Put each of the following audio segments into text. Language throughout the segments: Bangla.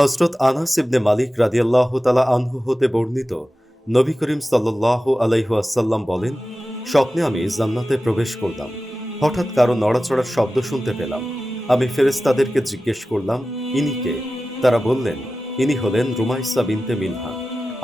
হজরত আনাস ইবনে মালিক রাদিয়াল্লাহ তালা আনহু হতে বর্ণিত নবী করিম সাল্লাহ আলাইহু আসাল্লাম বলেন, স্বপ্নে আমি জান্নাতে প্রবেশ করলাম। হঠাৎ কারও নড়াচড়ার শব্দ শুনতে পেলাম। আমি ফেরেশতাদেরকে জিজ্ঞেস করলাম, ইনি কে? তারা বললেন, ইনি হলেন রুমাইসা বিনতে মিলহান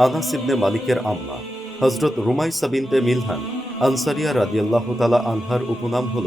আনাস ইবনে মালিকের আম্মা। হজরত রুমাইসা বিনতে মিলহান আনসারিয়া রাদিয়াল্লাহ তালা আনহার উপনাম হল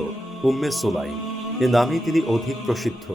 উম্মে সোলাইম। এ নামেই তিনি অধিক প্রসিদ্ধ।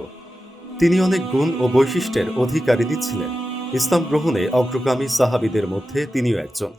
তিনি অনেক গুণ ও বৈশিষ্ট্যের অধিকারিণী ছিলেন। ইসলাম গ্রহণে অগ্রগামী সাহাবিদের মধ্যে তিনিও একজন।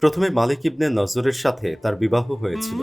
প্রথমে মালিক ইবনে নজরের সাথে তার বিবাহ হয়েছিল।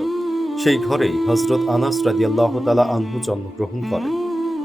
সেই ঘরেই হজরত আনাস রাদিয়াল্লাহ তালা আনহু জন্মগ্রহণ করেন।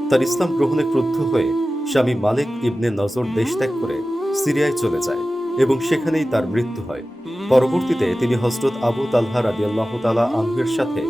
তার ইসলাম গ্রহণে ক্রুদ্ধ হয়ে স্বামী মালিক ইবনে নজর দেশ ত্যাগ করে সিরিয়ায় চলে যায় এবং সেখানেই তার মৃত্যু হয়। পরবর্তীতে তিনি হজরত আবু তালহা রাদিয়াল্লাহ তালা আনহুর সাথে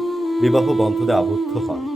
বিবাহ বন্ধনে আবদ্ধ হন।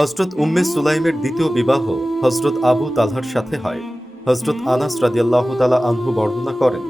হজরত উম্মে সুলাইমের দ্বিতীয় বিবাহ হজরত আবু তালহার সাথে হয়। হজরত আনাস রাদিয়াল্লাহ তালা আনহু বর্ণনা করেন,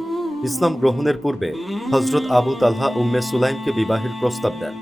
ইসলাম গ্রহণের পূর্বে হজরত আবু তালহা উম্মে সুলাইমকে বিবাহের প্রস্তাব দেন।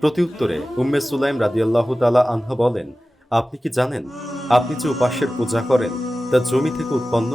প্রতিউত্তরে উম্মে সুলাইম রাদিয়াল্লাহ তালা আনহা বলেন, আপনি কি জানেন, আপনি যে উপাস্যের পূজা করেন, তা জমি থেকে উৎপন্ন,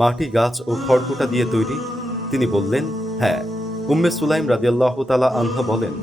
মাটি, গাছ ও খড়কুটা দিয়ে তৈরি? তিনি বললেন হ্যাঁ। উম্মে সুলাইম রাদিয়াল্লাহ তালা আনহা বলেন,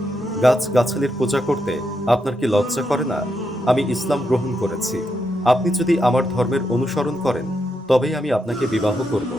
গাছ গাছালির পূজা করতে আপনার কি লজ্জা করে না? আমি ইসলাম গ্রহণ করেছি। আপনি যদি আমার ধর্মের অনুসরণ করেন, তবেই আমি আপনাকে বিবাহ করব।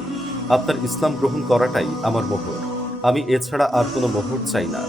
আপনার ইসলাম গ্রহণ করাটাই আমার মোহর। আমি এছাড়া আর কোনো মোহর চাই না।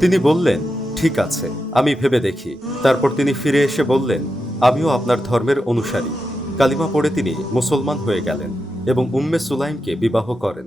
তিনি বললেন, ঠিক আছে, আমি ভেবে দেখি। তারপর তিনি ফিরে এসে বললেন, আমিও আপনার ধর্মের অনুসারী। কালিমা পড়ে তিনি মুসলমান হয়ে গেলেন এবং উম্মে সুলাইমকে বিবাহ করেন।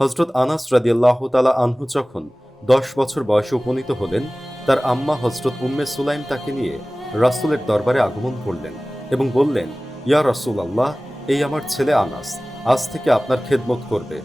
হজরত আনাস রাদিয়াল্লাহ তালা আনহু যখন দশ বছর বয়সে উপনীত হলেন, তার আম্মা হজরত উম্মে সুলাইম তাকে নিয়ে রাসুলের দরবারে আগমন করলেন এবং বললেন, ইয়া রাসুল আল্লাহ এই আমার ছেলে আনাস, আজ থেকে আপনার খেদমত করবে।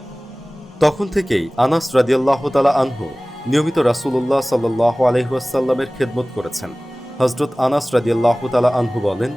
তখন থেকেই আনাস রাদিয়াল্লাহ তালা আনহু নিয়মিত রাসুল্লাহ সাল্লাহ আলহাসাল্লামের খেদমত করেছেন। হজরত আনাস রাদিয়াল্লাহ তালা আনহু বলেন,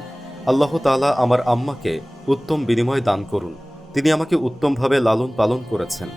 আল্লাহ তালা আমার আম্মাকে উত্তম বিনিময় দান করুন। তিনি আমাকে উত্তমভাবে লালন পালন করেছেন।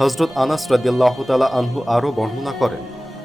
হজরত আনাস রাদিয়াল্লাহ তালা আনহু আরও বর্ণনা করেন,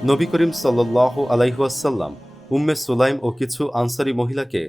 নবী করিম সাল্লাহ আলাইহাসাল্লাম উম্মে সুলাইম ও কিছু আনসারি মহিলাকে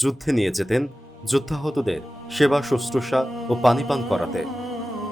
যুদ্ধে নিয়ে যেতেন যুদ্ধাহতদের সেবা শুশ্রূষা ও পানি পান করাতে।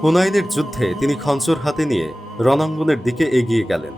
হুনাইনের যুদ্ধে তিনি খঞ্জর হাতে নিয়ে রণাঙ্গনের দিকে এগিয়ে গেলেন।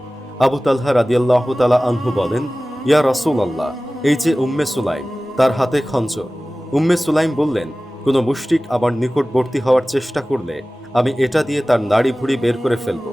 আবু তালহা রাদিয়াল্লাহ তালা আনহু বলেন, ইয়া রাসুল আল্লাহ এই যে উম্মে সুলাইম, তার হাতে খঞ্জর। উম্মে সুলাইম বললেন, কোনো মুশরিক আমার নিকটবর্তী হওয়ার চেষ্টা করলে আমি এটা দিয়ে তার নাড়ি ভুড়ি বের করে ফেলব।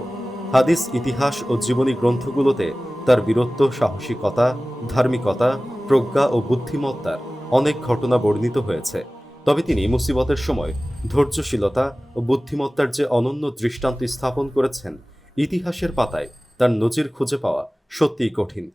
হাদিস, ইতিহাস ও জীবনী গ্রন্থগুলোতে তার বীরত্ব, সাহসিকতা, ধার্মিকতা, প্রজ্ঞা ও বুদ্ধিমত্তার অনেক ঘটনা বর্ণিত হয়েছে। তবে তিনি মুসিবতের সময় ধৈর্যশীলতা ও বুদ্ধিমত্তার যে অনন্য দৃষ্টান্ত স্থাপন করেছেন, ইতিহাসের পাতায় তার নজির খুঁজে পাওয়া সত্যিই কঠিন।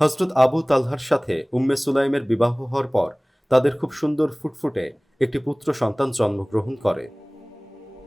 হজরত আবু তালহার সাথে উম্মে সুলাইমের বিবাহ হওয়ার পর তাদের খুব সুন্দর ফুটফুটে একটি পুত্র সন্তান জন্মগ্রহণ করে।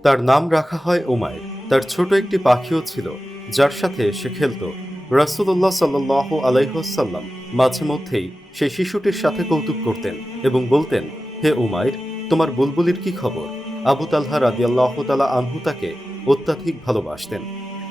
তার নাম রাখা হয় ওমায়ের তার ছোট একটি পাখিও ছিল, যার সাথে সে খেলত। রাসুল্লাহ সাল্লাহ আলাইহসাল্লাম মাঝে মধ্যেই সেই শিশুটির সাথে কৌতুক করতেন এবং বলতেন, হে উমায়ের তোমার বুলবুলির কি খবর? আবু তালহা রাদিয়াল্লাহ তালা আনহু তাকে অত্যাধিক ভালোবাসতেন।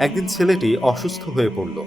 একদিন ছেলেটি অসুস্থ হয়ে পড়ল।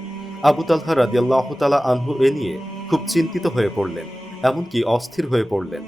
আবু তালহা রাদিয়াল্লাহ তালা আনহু এ নিয়ে খুব চিন্তিত হয়ে পড়লেন, এমনকি অস্থির হয়ে পড়লেন।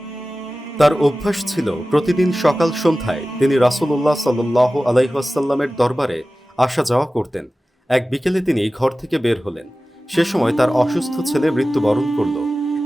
তার অভ্যাস ছিল, প্রতিদিন সকাল সন্ধ্যায় তিনি রাসুল্লাহ সাল্লাহ আলাইহাসাল্লামের দরবারে আসা যাওয়া করতেন। এক বিকেলে তিনি ঘর থেকে বের হলেন। সে সময় তার অসুস্থ ছেলে মৃত্যুবরণ করল।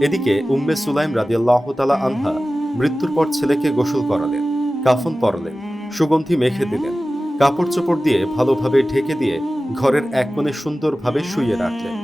এদিকে উম্মে সুলাইম রাদিয়াল্লাহ তালা আনহা মৃত্যুর পর ছেলেকে গোসল করালেন, কাফন পরালেন, সুগন্ধি মেখে দিলেন কাপড় চোপড় দিয়ে ভালোভাবে ঢেকে দিয়ে ঘরের এক কোণে সুন্দরভাবে শুইয়ে রাখলেন।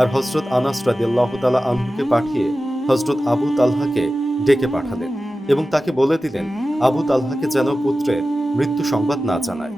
আর হজরত আনাস রাদিয়াল্লাহ তালা আনহুকে পাঠিয়ে হজরত আবু তালহাকে ডেকে পাঠালেন এবং তাকে বলে দিলেন, আবু তালহাকে যেন পুত্রের মৃত্যু সংবাদ না জানায়।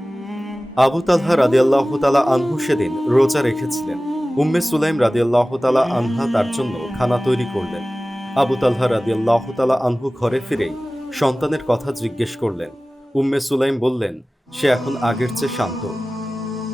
আবু তালহা রাদিয়াল্লাহ তালা আনহু সেদিন রোজা রেখেছিলেন। উম্মে সুলাইম রাদিয়াল্লাহ তালা আনহা তার জন্য খানা তৈরি করলেন। আবু তালহা রাদিয়াল্লাহ তালা আনহু ঘরে ফিরেই সন্তানের কথা জিজ্ঞেস করলেন। উম্মে সুলাইম বললেন, সে এখন আগের চেয়ে শান্ত।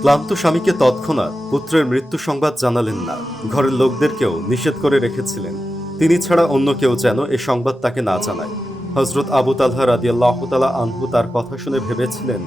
ক্লান্ত স্বামীকে তৎক্ষণাৎ পুত্রের মৃত্যু সংবাদ জানালেন না। ঘরের লোকদেরকেও নিষেধ করে রেখেছিলেন। তিনি ছাড়া অন্য কেউ যেন এ সংবাদ তাকে না জানায়। হজরত আবু তালহা রাদিয়াল্লাহ তালা আনহু তার কথা শুনে ভেবেছিলেন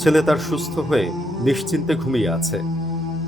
ছেলে তার সুস্থ হয়ে নিশ্চিন্তে ঘুমিয়ে আছে।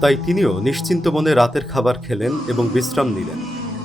তাই তিনিও নিশ্চিন্ত মনে রাতের খাবার খেলেন এবং বিশ্রাম নিলেন।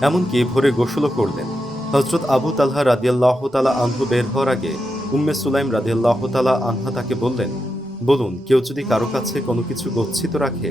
এমনকি ভোরে গোসলও করলেন। হজরত আবু তালহা রাদিয়াল্লাহ তালা আনহু বের হওয়ার আগে উম্মে সুলাইম রাদিয়াল্লাহ তালা আনহা তাকে বললেন, বলুন, কেউ যদি কারও কাছে কোনো কিছু গচ্ছিত রাখে,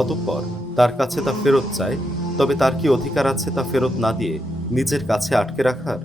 অতঃপর তার কাছে তা ফেরত চায়, তবে তার কি অধিকার আছে তা ফেরত না দিয়ে নিজের কাছে আটকে রাখার?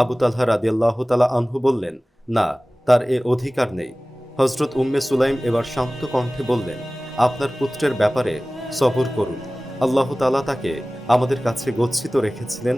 আবু তালহা রাদিয়াল্লাহ তালা আনহু বললেন, না, তার এ অধিকার নেই। হজরত উম্মে সুলাইম এবার শান্ত কণ্ঠে বললেন, আপনার পুত্রের ব্যাপারে সবর করুন। আল্লাহ তালা তাকে আমাদের কাছে গচ্ছিত রেখেছিলেন,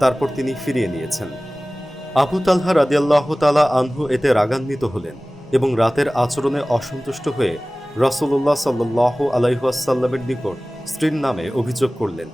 তারপর তিনি ফিরিয়ে নিয়েছেন। আবু তালহা রাদিয়াল্লাহ তালা আনহু এতে রাগান্বিত হলেন এবং রাতের আচরণে অসন্তুষ্ট হয়ে রসুল্লাহ সাল্লাহ আলাইহাসাল্লামের নিকট স্ত্রীর নামে অভিযোগ করলেন।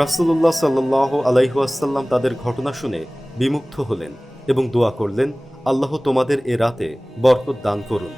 রসুল্লাহ সাল্লাহ আলাইহাসাল্লাম তাদের ঘটনা শুনে বিমুগ্ধ হলেন এবং দোয়া করলেন আল্লাহ তোমাদের এ রাতে বরকত দান করুন।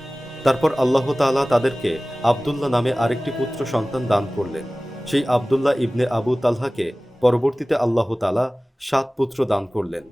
তারপর আল্লাহ তাআলা তাদেরকে আবদুল্লাহ নামে আরেকটি পুত্র সন্তান দান করলেন। সেই আবদুল্লাহ ইবনে আবু তালহাকে পরবর্তীতে আল্লাহ তাআলা সাত পুত্র দান করলেন।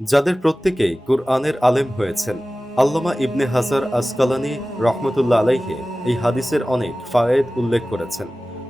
যাদের প্রত্যেকেই কুরআনের আলেম হয়েছেন। আল্লামা ইবনে হাজার আসকালানি রহমতুল্লাহ আলাইহে এই হাদিসের অনেক ফায়েদ উল্লেখ করেছেন।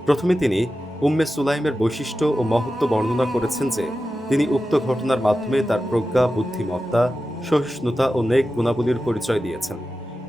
প্রথমে তিনি উম্মে সুলাইমের বৈশিষ্ট্য ও মহত্ব বর্ণনা করেছেন যে, তিনি উক্ত ঘটনার মাধ্যমে তার প্রজ্ঞা, বুদ্ধিমত্তা সহিষ্ণুতা ও নেক গুণাবলীর পরিচয় দিয়েছেন।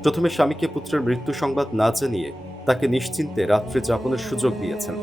প্রথমে স্বামীকে পুত্রের মৃত্যু সংবাদ না জানিয়ে তাকে নিশ্চিন্তে রাত্রি যাপনের সুযোগ দিয়েছেন।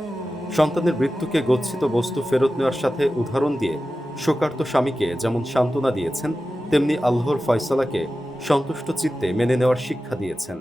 সন্তানের মৃত্যুকে গচ্ছিত বস্তু ফেরত নেওয়ার সাথে উদাহরণ দিয়ে শোকার্ত স্বামীকে যেমন সান্ত্বনা দিয়েছেন, তেমনি আল্লাহর ফয়সালাকে সন্তুষ্ট চিত্তে মেনে নেওয়ার শিক্ষা দিয়েছেন।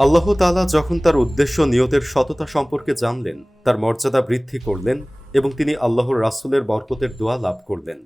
আল্লাহ তালা যখন তার উদ্দেশ্য নিয়তের সততা সম্পর্কে জানলেন, তার মর্যাদা বৃদ্ধি করলেন এবং তিনি আল্লাহর রাসূলের বরকতের দোয়া লাভ করলেন।